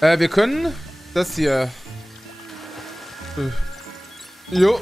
Äh, wir können das hier... Äh. Jo.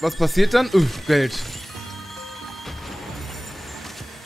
Was passiert dann? Uh, Geld.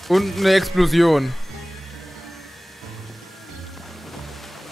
Und eine Explosion.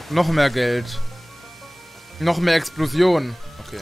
Noch mehr Geld. Noch mehr Explosion. Okay.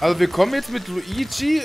Also wir kommen jetzt mit Luigi,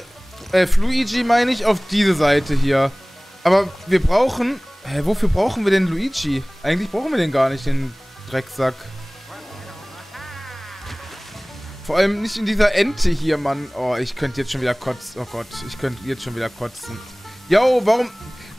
äh, Fluigi meine ich, auf diese Seite hier. Aber wir brauchen... Hä, wofür brauchen wir denn Luigi? Eigentlich brauchen wir den gar nicht, den Drecksack. Vor allem nicht in dieser Ente hier, Mann. Oh, ich könnte jetzt schon wieder kotzen. Oh Gott, ich könnte jetzt schon wieder kotzen. Yo, warum...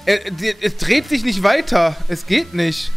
Es dreht sich nicht weiter. Es geht nicht.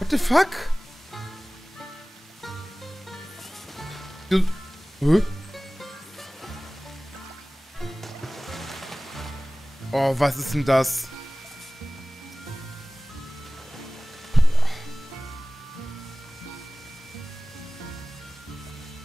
What the fuck? Du... Hä? Oh, was ist denn das?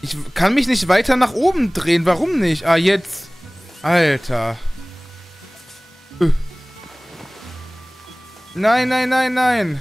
Ich kann mich nicht weiter nach oben drehen. Warum nicht? Ah, jetzt. Alter. Äh. Nein, nein, nein, nein.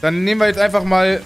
Dann nehmen wir jetzt einfach mal...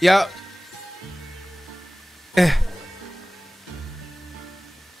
Ja. Äh.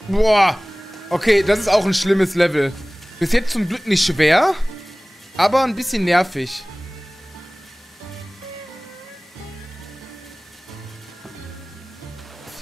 Boah. Okay, das ist auch ein schlimmes Level. Bis jetzt zum Glück nicht schwer, aber ein bisschen nervig.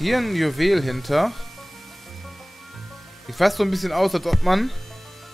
Hier ein Juwel hinter? Sieht fast so ein bisschen aus, als ob man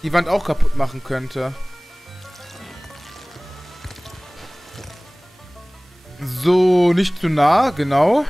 die Wand auch kaputt machen könnte. So, nicht zu nah, genau.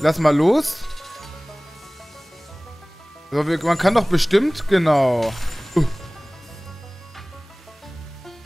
Lass mal los. So, man kann doch bestimmt, genau. Uh. Und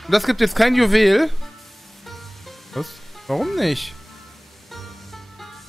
das gibt jetzt kein Juwel. Was? Warum nicht?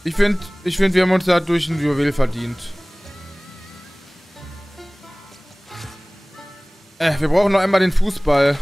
Ich finde, ich finde, wir haben uns dadurch ein Juwel verdient. Äh, wir brauchen noch einmal den Fußball.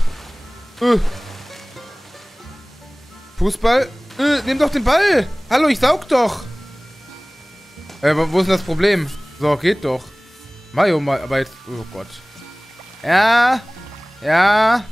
Uh. Fußball? Uh, nimm doch den Ball! Hallo, ich saug doch! Äh, wo ist denn das Problem? So, geht doch. Mario mal, aber jetzt, oh Gott. Ja, ja,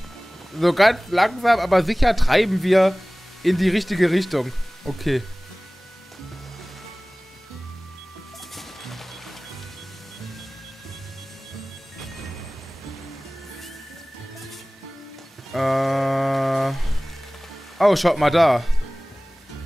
so ganz langsam, aber sicher treiben wir in die richtige Richtung. Okay. Äh. Oh, schaut mal da.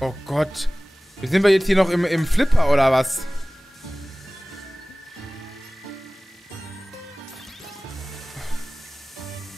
Oh Gott. Sind wir jetzt hier noch im, im Flipper oder was?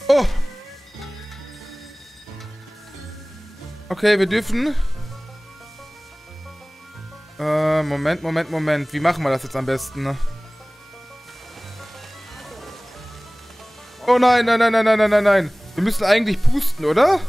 Oh! Okay, wir dürfen... Äh, Moment, Moment, Moment. Wie machen wir das jetzt am besten? Oh nein, nein, nein, nein, nein, nein, nein, nein. Wir müssen eigentlich pusten, oder?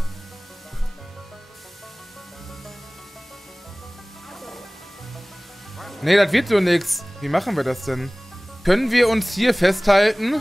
Nee, das wird so nix. Wie machen wir das denn? Können wir uns hier festhalten?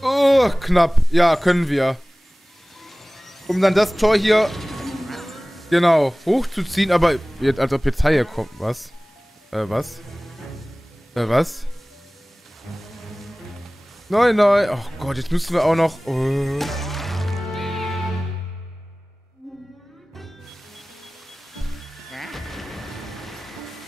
Oh, knapp. Ja, können wir. Um dann das Tor hier, genau, hochzuziehen. Aber jetzt, als ob jetzt Haie kommt. Was? Äh, was? Äh, was? Nein, nein. Oh Gott, jetzt müssen wir auch noch... Oh.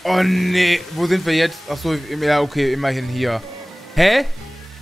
Oh nee, wo sind wir jetzt? Achso, ja okay, immerhin hier. Hä?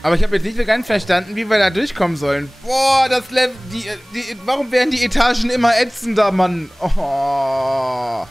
Aber ich habe jetzt nicht so ganz verstanden, wie wir da durchkommen sollen. Boah, das Level... Die, die, warum werden die Etagen immer ätzender, Mann? Oh.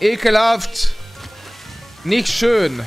Ekelhaft. Nicht schön.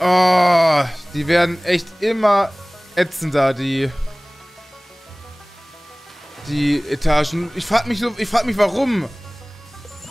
Oh, die werden echt immer ätzender, die... Die Etagen. Ich frag mich so... Ich frag mich, warum?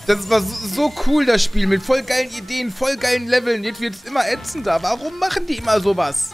Das war so, cool, das Spiel, mit voll geilen Ideen, voll geilen Leveln. Jetzt wird es immer ätzender. Warum machen die immer sowas?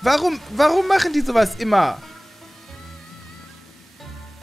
Warum, warum machen die sowas immer?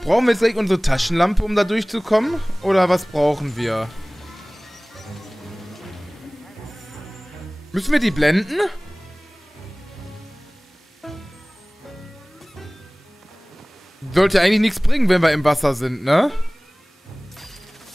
Brauchen wir jetzt gleich unsere Taschenlampe, um da durchzukommen? Oder was brauchen wir? Müssen wir die blenden? sollte eigentlich nichts bringen, wenn wir im Wasser sind, ne?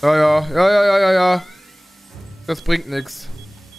Ja, ja, ja, ja, ja, ja, ja. Das bringt nichts.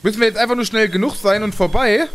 Müssen wir jetzt einfach nur schnell genug sein und vorbei?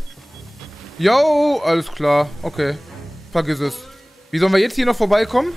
Jo, alles klar. Okay. Vergiss es. Wie sollen wir jetzt hier noch vorbeikommen?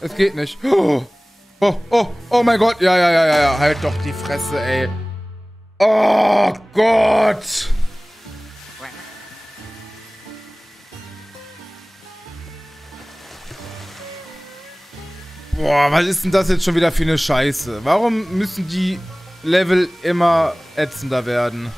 Es geht nicht. Oh, oh, oh, oh mein Gott. Ja, ja, ja, ja, ja. Halt doch die Fresse, ey. Oh Gott. Boah, was ist denn das jetzt schon wieder für eine Scheiße? Warum müssen die Level immer ätzender werden?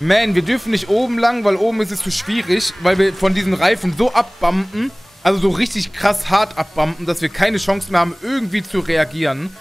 Man, wir dürfen nicht oben lang, weil oben ist es zu schwierig, weil wir von diesen Reifen so abbampen, also so richtig krass hart abbampen, dass wir keine Chance mehr haben, irgendwie zu reagieren.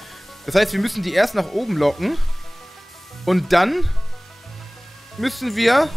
Das heißt, wir müssen die erst nach oben locken. Und dann müssen wir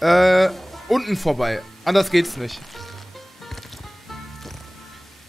äh, unten vorbei. Anders geht's nicht.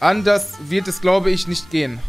Anders wird es, glaube ich, nicht gehen.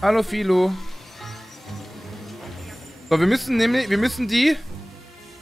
Hallo, Philo. So, wir müssen nämlich, wir müssen die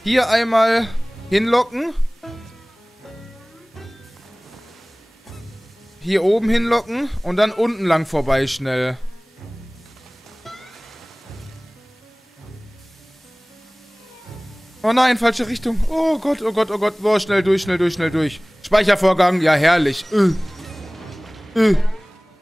hier einmal hinlocken. Hier oben hinlocken und dann unten lang vorbei schnell. Oh nein, falsche Richtung. Oh Gott, oh Gott, oh Gott. Boah, schnell durch, schnell durch, schnell durch. Speichervorgang, ja herrlich. Äh. Äh.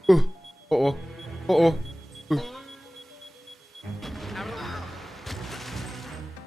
Oh. oh oh. Oh oh. Äh.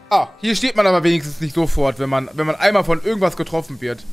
Ah, hier steht man aber wenigstens nicht sofort, wenn man, wenn man einmal von irgendwas getroffen wird.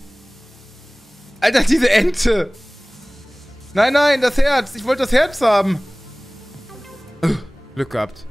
Alter, diese Ente. Nein, nein, das Herz. Ich wollte das Herz haben. Glück gehabt.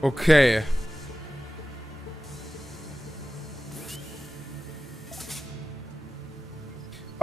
Okay.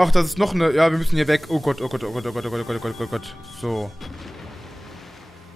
Ach, das ist noch eine... Ja, wir müssen hier weg. Oh Gott, oh Gott, oh Gott, oh Gott, oh Gott, oh Gott, oh Gott, oh Gott. So.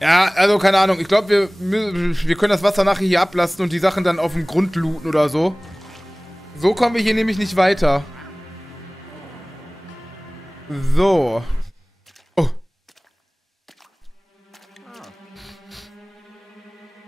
Ja, also keine Ahnung. Ich glaube, wir, wir können das Wasser nachher hier ablassen und die Sachen dann auf dem Grund looten oder so. So kommen wir hier nämlich nicht weiter. So. Oh.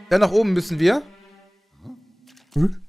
Ja, nach oben müssen wir. Hm?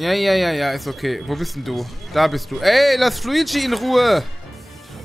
Ja, ja, ja, ja, ist okay. Wo bist denn du? Da bist du. Ey, lass Fluigi in Ruhe.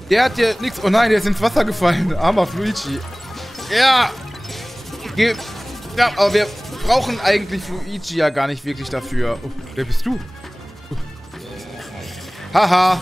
Der hat dir nichts... Oh nein, der ist ins Wasser gefallen. Armer Fluigi. Ja. Ge ja, aber wir brauchen eigentlich Fluigi ja gar nicht wirklich dafür. Oh, wer bist du? Oh. Haha.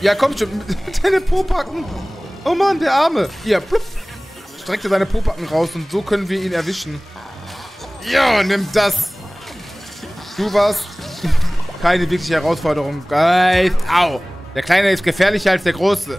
Ja, komm schon. Deine Popacken. Oh Mann, der Arme. Hier, plupp. Streckte seine Popacken raus und so können wir ihn erwischen. Ja, nimm das. Du warst keine wirkliche Herausforderung. Geist. Au. Der Kleine ist gefährlicher als der Große.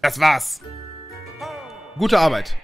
Das war's. Gute Arbeit.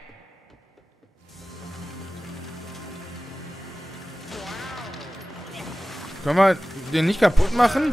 Können wir den nicht kaputt machen?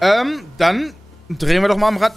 Ähm, dann drehen wir doch mal am Rad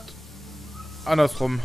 andersrum.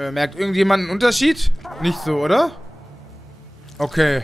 Äh, merkt irgendjemand einen Unterschied? Nicht so, oder? Okay.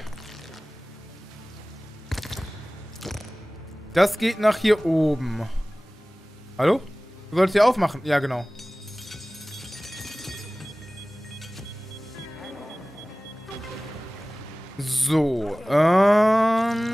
Das geht nach hier oben. Hallo? Du sollst hier aufmachen. Ja, genau. So, ähm...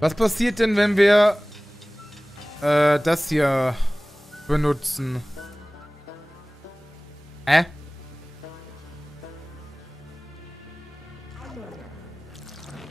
Was passiert denn, wenn wir äh, das hier benutzen. Hä?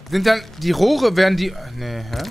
Sind dann die Rohre werden die nee, hä?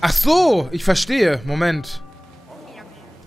Ach so, ich verstehe. Moment.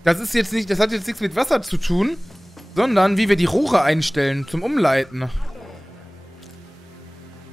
Das ist jetzt nicht, das hat jetzt nichts mit Wasser zu tun, sondern wie wir die Rohre einstellen zum Umleiten.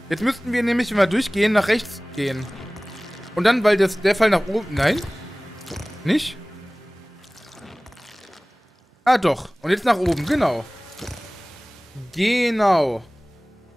Jetzt müssten wir nämlich, wenn wir durchgehen, nach rechts gehen. Und dann, weil das, der Fall nach oben... Nein? Nicht? Ah, doch. Und jetzt nach oben, genau. Genau.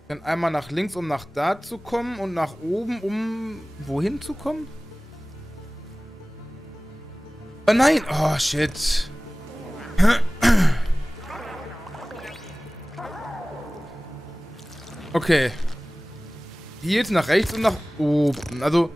Dann einmal nach links, um nach da zu kommen und nach oben, um wohin zu kommen? Oh nein! Oh, shit. Okay. Hier jetzt nach rechts und nach oben. Also,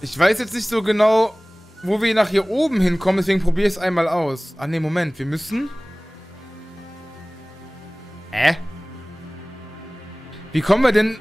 ich weiß jetzt nicht so genau, wo wir nach hier oben hinkommen, deswegen probiere ich es einmal aus. Ah, ne, Moment. Wir müssen... Hä? Wie kommen wir denn...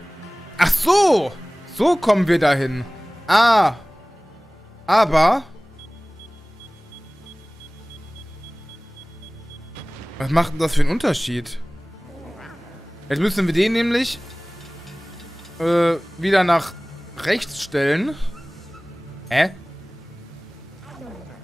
Ach so! So kommen wir dahin. Ah. Aber... Was macht denn das für einen Unterschied? Jetzt müssen wir den nämlich äh, wieder nach rechts stellen. Hä?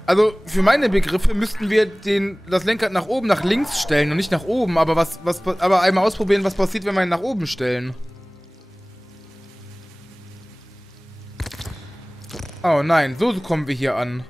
Also, für meine Begriffe müssten wir den, das Lenkrad nach oben, nach links stellen und nicht nach oben. Aber was, was, aber einmal ausprobieren, was passiert, wenn wir ihn nach oben stellen. Oh nein, so kommen wir hier an.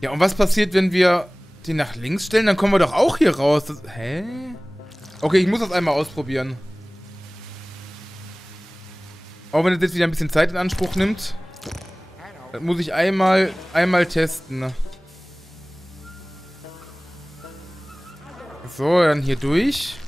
Ja, und was passiert, wenn wir den nach links stellen? Dann kommen wir doch auch hier raus. Das, hä? Okay, ich muss das einmal ausprobieren. Auch wenn es jetzt wieder ein bisschen Zeit in Anspruch nimmt. Das muss ich einmal, einmal testen. So, dann hier durch.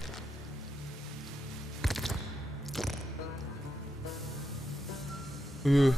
Äh.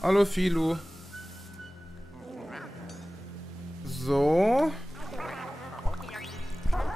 Hallo, Philo. So.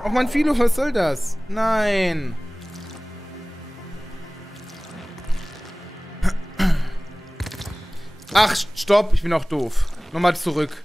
Ach man, Philo, was soll das? Nein. Ach, stopp, ich bin auch doof. Nochmal zurück.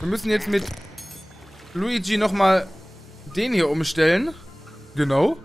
Wir müssen jetzt mit Luigi nochmal den hier umstellen. Genau.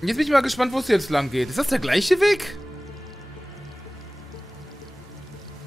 Jetzt bin ich mal gespannt, wo es jetzt lang geht. Ist das der gleiche Weg?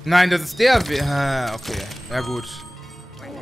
Nein, das ist der Weg. Okay. Ja, gut.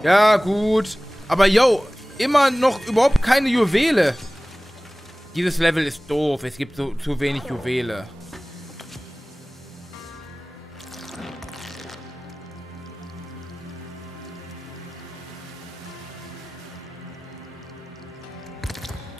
Ja, gut. Aber, yo, immer noch überhaupt keine Juwele. Dieses Level ist doof. Es gibt so zu wenig Juwele.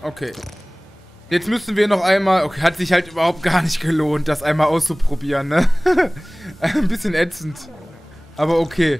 Okay. Jetzt müssen wir noch einmal... Okay, hat sich halt überhaupt gar nicht gelohnt, das einmal auszuprobieren, ne? Ein bisschen ätzend. Aber okay.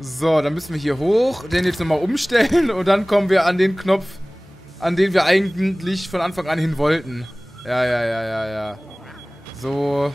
So, dann müssen wir hier hoch, den jetzt nochmal umstellen und dann kommen wir an den Knopf, an den wir eigentlich von Anfang an hin wollten. Ja, ja, ja, ja, ja. So.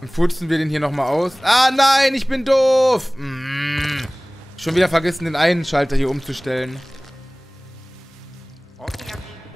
Und furzen wir den hier nochmal aus. Ah, nein, ich bin doof. Mm. Schon wieder vergessen, den einen Schalter hier umzustellen.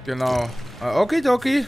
Genau. Ah, okay, okay.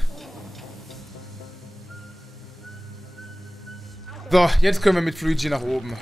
So, jetzt können wir mit Luigi nach oben.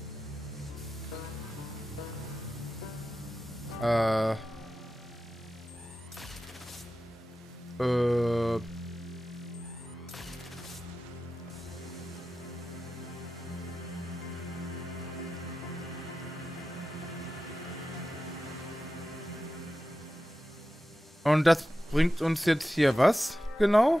Und das bringt uns jetzt hier was? Genau?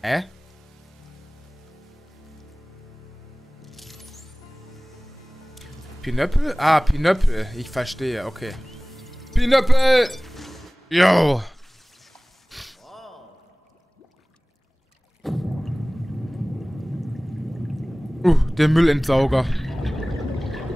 Hä? Pinöppel? Ah, Pinöppel. Ich verstehe, okay. Pinöppel! Yo! Uh, der Müllentsauger.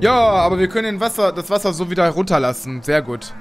Ja, aber wir können den Wasser, das Wasser so wieder runterlassen. Sehr gut.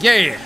Yay!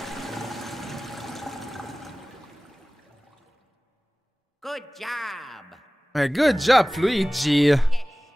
Good job. Good job, Luigi.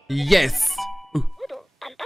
Yes. Uh.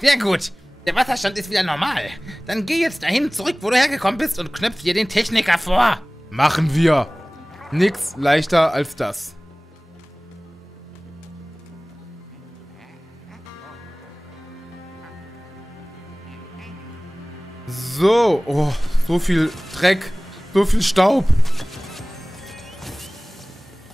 Sehr gut. Der Wasserstand ist wieder normal. Dann geh jetzt dahin zurück, wo du hergekommen bist und knöpf dir den Techniker vor. Machen wir. Nix leichter als das. So. Oh, so viel Dreck. So viel Staub.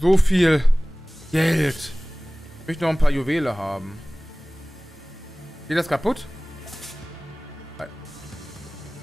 So viel Geld. Ich möchte noch ein paar Juwele haben. Geht das kaputt?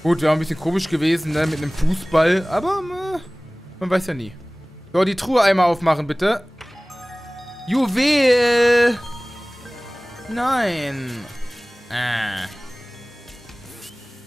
Gut, wäre ein bisschen komisch gewesen, ne, mit einem Fußball, aber äh, man weiß ja nie. So, die Truhe einmal aufmachen, bitte. Juwel! Nein. Ah.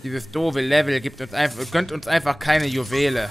Dieses doofe Level gibt uns einfach, gönnt uns einfach keine Juwele.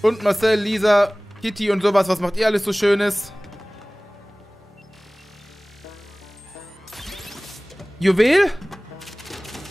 Und Marcel, Lisa, Kitty und sowas, was macht ihr alles so Schönes? Juwel?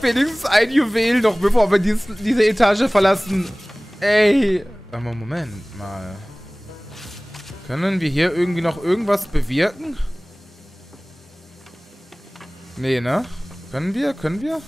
Wenigstens ein Juwel noch, bevor wir dies, diese Etage verlassen. Ey. Aber Moment mal. Können wir hier irgendwie noch irgendwas bewirken? Nee, ne? Können wir? Können wir?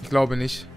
Ich glaube nicht.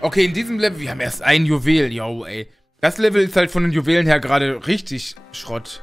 Okay, in diesem Level, wir haben erst ein Juwel, yo, ey. Das Level ist halt von den Juwelen her gerade richtig Schrott.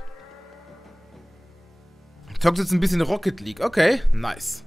Zockt jetzt ein bisschen Rocket League. Okay, nice.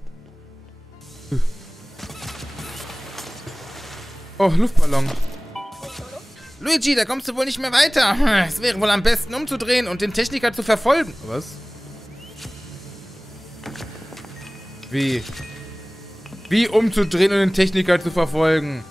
Oh, Luftballon. Luigi, da kommst du wohl nicht mehr weiter. Es wäre wohl am besten umzudrehen und den Techniker zu verfolgen. Was? Wie? Wie umzudrehen und den Techniker zu verfolgen?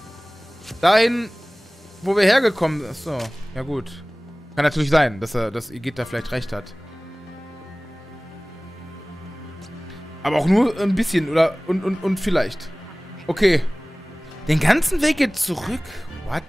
Dahin, wo wir hergekommen sind. Achso, ja gut. Kann natürlich sein, dass er, dass Igitt da vielleicht recht hat. Aber auch nur ein bisschen oder und, und, und vielleicht. Okay. Den ganzen Weg jetzt zurück? What?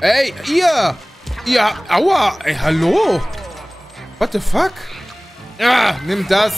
Ey, ihr! Ihr, aua! Ey, hallo! What the fuck? Ah, nimm das.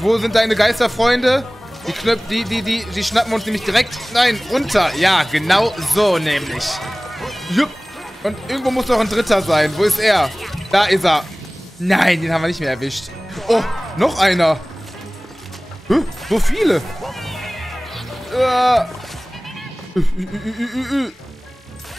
Wo sind deine Geisterfreunde? Die Knöpfe, die, die, die, die schnappen uns nämlich direkt. Nein, runter. Ja, genau so nämlich. Jupp. Und irgendwo muss noch ein dritter sein. Wo ist er? Da ist er. Nein, den haben wir nicht mehr erwischt. Oh, noch einer. Hä? So viele. Ah.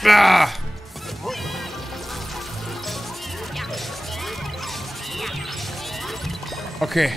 Ah. Okay.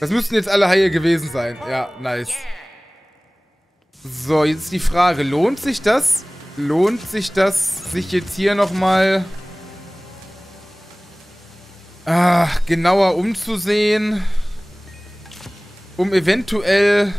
Das müssten jetzt alle Haie gewesen sein. Ja, nice. So, jetzt die Frage. Lohnt sich das? Lohnt sich das, sich jetzt hier nochmal ah, genauer umzusehen? Um eventuell...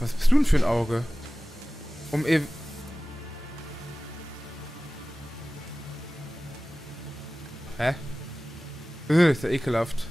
Was bist du denn für ein Auge? Um ev... Hä? Äh, ist ja ekelhaft.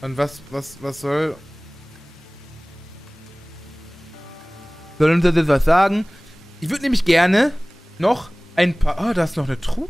Und was, was, was soll... Soll uns das jetzt was sagen? Ich würde nämlich gerne noch ein paar... Oh, da ist noch eine Truhe.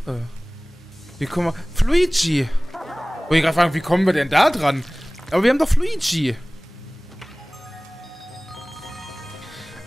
Wie kommen wir... Fluigi! Wollte ich gerade fragen, wie kommen wir denn da dran? Aber wir haben doch Fluigi.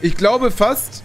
Ich glaube fast...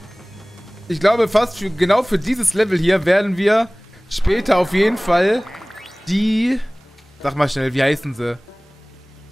Ich glaube fast, für, genau für dieses Level hier werden wir später auf jeden Fall die... Sag mal schnell, wie heißen sie?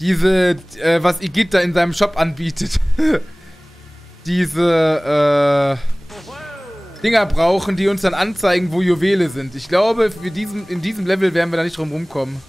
diese, äh, was Igitt da in seinem Shop anbietet. diese, äh, Dinger brauchen, die uns dann anzeigen, wo Juwele sind. Ich glaube, für diesen, in diesem Level werden wir da nicht drum rumkommen.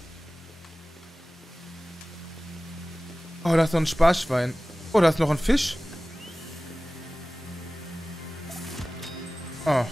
Oh, da ist noch ein Sparschwein. Oh, da ist noch ein Fisch. Oh.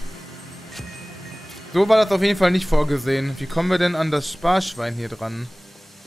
So war das auf jeden Fall nicht vorgesehen. Wie kommen wir denn an das Sparschwein hier dran?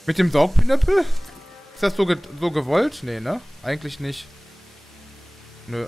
Mit dem Saugpinöppel? Ist das so, ge so gewollt? Nee, ne? Eigentlich nicht. Nö.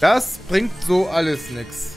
Das bringt so alles nix.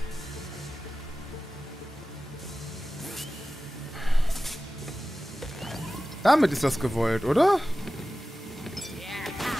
Damit ist das gewollt, oder?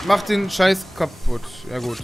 Mach den Scheiß kaputt. Ja gut.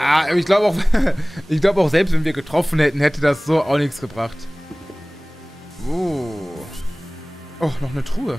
Ah, ich glaube auch, ich glaube auch selbst, wenn wir getroffen hätten, hätte das so auch nichts gebracht. Oh. Oh, noch eine Truhe.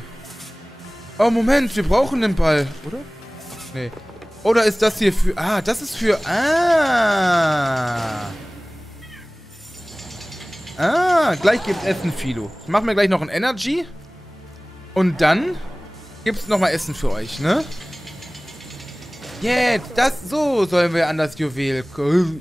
Oh, Moment, wir brauchen den Ball, oder? Nee. Oder ist das hier für... Ah, das ist für... Ah. Ah, gleich gibt's Essen, Philo. Ich mach mir gleich noch ein Energy. Und dann gibt's nochmal Essen für euch, ne? Jetzt, das, so sollen wir an das Juwel kommen.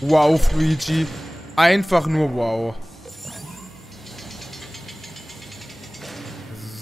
Wow, Luigi. Einfach nur wow.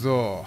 So.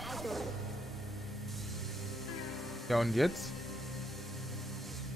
Ja, und jetzt?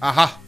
Aha.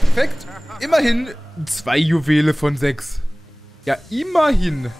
Perfekt. Immerhin zwei Juwele von sechs. Ja, immerhin.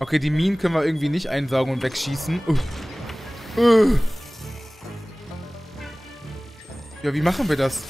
Okay, die Minen können wir irgendwie nicht einsaugen und wegschießen. Uh. Uh. Ja, wie machen wir das?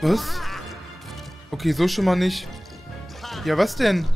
Was? Okay, so schon mal nicht. Ja, was denn?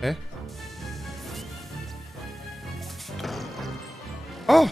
Hä? Oh!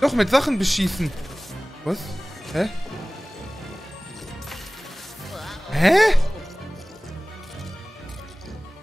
Doch, mit Sachen beschießen. Was? Hä? Hä?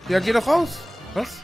Ja, geh doch raus. Was?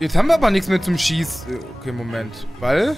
Jetzt haben wir aber nichts mehr zum Schießen. Okay, Moment. Weil...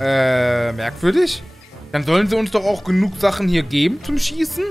Äh, merkwürdig. Dann sollen sie uns doch auch genug Sachen hier geben zum Schießen.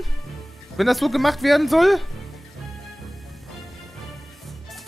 Wenn das so gemacht werden soll.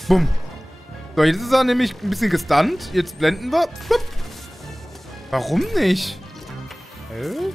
Bumm. So, jetzt ist er nämlich ein bisschen gestunt. Jetzt blenden wir. Bup. Warum nicht? Hä?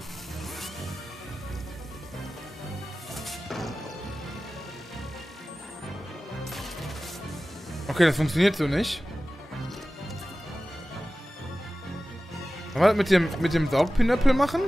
Okay, das funktioniert so nicht. Wollen wir das mit dem, mit dem Saugpinöppel machen?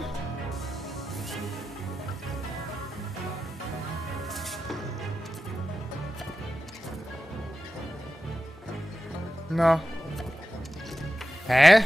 Na. Hä?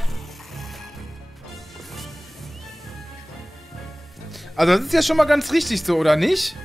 Also das ist ja schon mal ganz richtig so, oder nicht?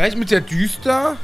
Vielleicht mit der Düster.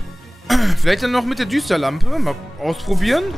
Vielleicht dann noch mit der Düsterlampe. Mal ausprobieren.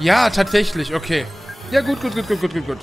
Ja, tatsächlich. Okay. Ja, gut, gut, gut, gut, gut, gut, gut.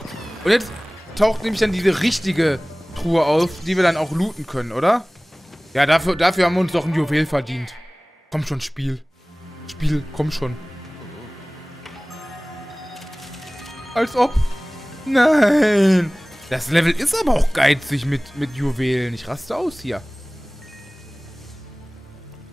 Und jetzt taucht nämlich dann diese richtige Truhe auf, die wir dann auch looten können, oder? Ja, dafür, dafür haben wir uns doch ein Juwel verdient. Komm schon, Spiel. Spiel, komm schon. Als ob. Nein. Das Level ist aber auch geizig mit, mit Juwelen. Ich raste aus hier.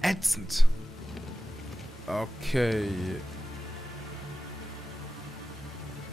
Ätzend. Okay.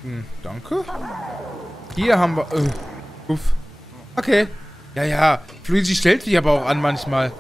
Hm, danke. Hier haben wir... Äh, uff. Okay. Ja, ja. Fluigi stellt sich aber auch an manchmal.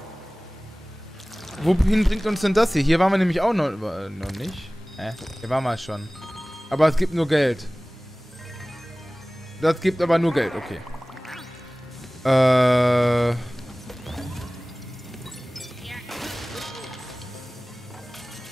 Wohin bringt uns denn das hier? Hier waren wir nämlich auch noch, äh, noch nicht. Hä? Hier waren wir schon. Aber es gibt nur Geld. Das gibt aber nur Geld, okay. Äh...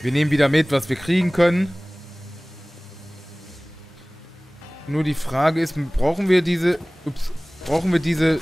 Wir nehmen wieder mit, was wir kriegen können. Nur die Frage ist, brauchen wir diese... Ups, brauchen wir diese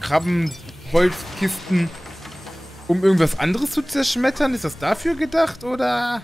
Krabbenholzkisten, um irgendwas anderes zu zerschmettern? Ist das dafür gedacht, oder...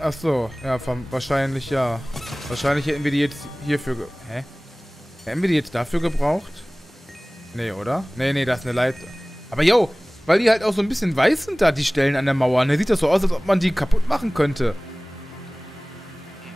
Ach so, ja, wahrscheinlich ja. Wahrscheinlich hätten wir die jetzt hierfür... Hä? Hätten wir die jetzt dafür gebraucht? Nee, oder? Nee, nee, das ist eine Leiter. Aber yo, weil die halt auch so ein bisschen weiß sind da, die Stellen an der Mauer. Ne, sieht das so aus, als ob man die kaputt machen könnte.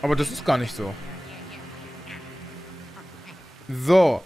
Aber das ist gar nicht so. So.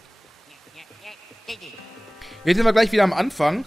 Jetzt sind wir gleich wieder am Anfang.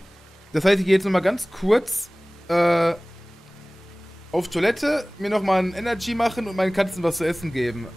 Das heißt, ich gehe jetzt nochmal ganz kurz äh, auf Toilette, mir nochmal ein Energy machen und meinen Katzen was zu essen geben.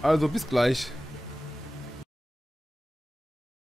Also bis gleich.